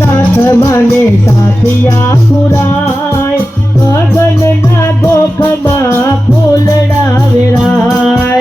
સાતમણે સાતિયા કુરાય ગોધન ના ગોખ માં ફૂલ ડાવેરાય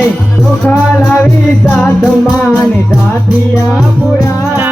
ઓખા લાવી સાતમણે સાતિયા કુરાય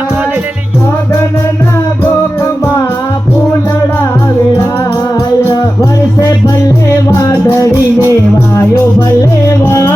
ગોધન ના ગોખ માં ફૂલ ડાવેરાય વર્ષે બલ્લેવા ધડી ને વાયો ભллеવા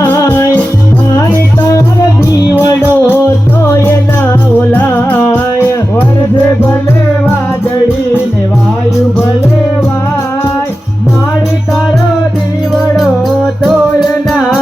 તળીને વાયો ભલે વાય મારી તારો દીવડો તોય ના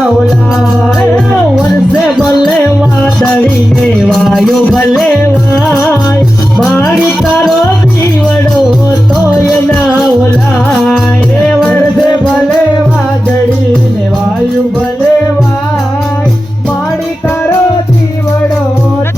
ઓલાય એ વર્ષે ભલે વાદળીને વાયુ ભલે વાય મારી તારો દીવડો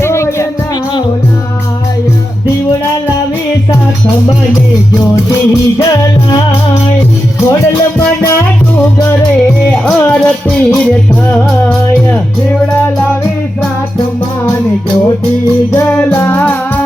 તોય ના ઓલાય દીવડા લાવી સાથ મને જ્યોતિ જલાય ખોડલ મના ડુંગરે આરતી થાય દેવડા લાવી સાથ માન જ્યોતિ જલાય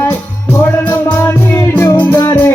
ખોડલ માની ડુંગરે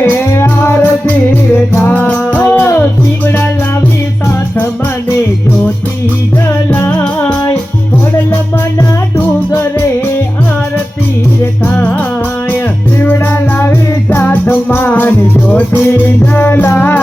આરતી થાય શિવડા લાવી સાથ માને જ્યોતિ જલાય গলা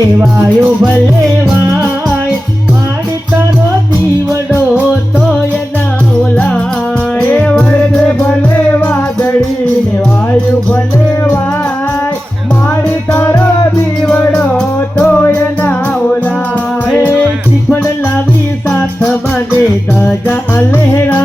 देवायो भलेवाय माडितानो दिवडो वडो नावलाय वरदे भले वादळीने वायू भलेवाय माडितारो दिवडो तोय नावलाय चिपड लावी साथ माने दजा आलेरा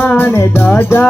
मान ध्वजा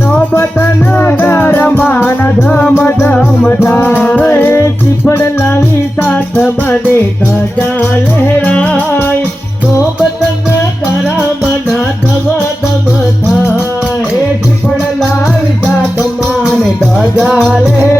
नो बतन कर मान धम धम धाए सिपड़ लाली साथ बने दादा ध्वजा नो बतन कर मन धम धम धाए सिपड़ लाली साथ मान दादा लहराए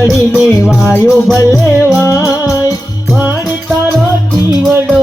વાદળીને વાયો ભલે વાય પાણી તારો દીવડો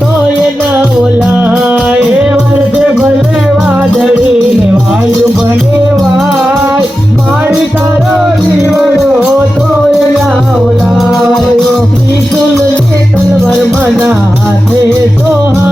તો એના ઓલાય વર્ષે ભલે વાદળીને વાયો ભલે વાય પાણી તારો દીવડો તો એના ઓલાયો ત્રિશુલ તલવર મના હાથે સોહા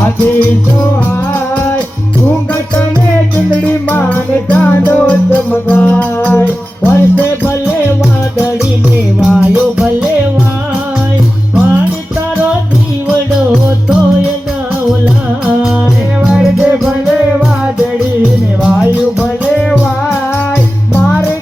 આધી સોહાય ઘૂંઘટને ચૂંટણી માન ચાંદો ચમકાય વર્ષે ભલે વાદળી મેવાયો ભલે વાય પાણી તારો તોય ના ઓલાય ભલે વાદળી મેવાયો ભલે વાય મારે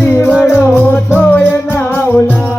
દીવડો તોય ના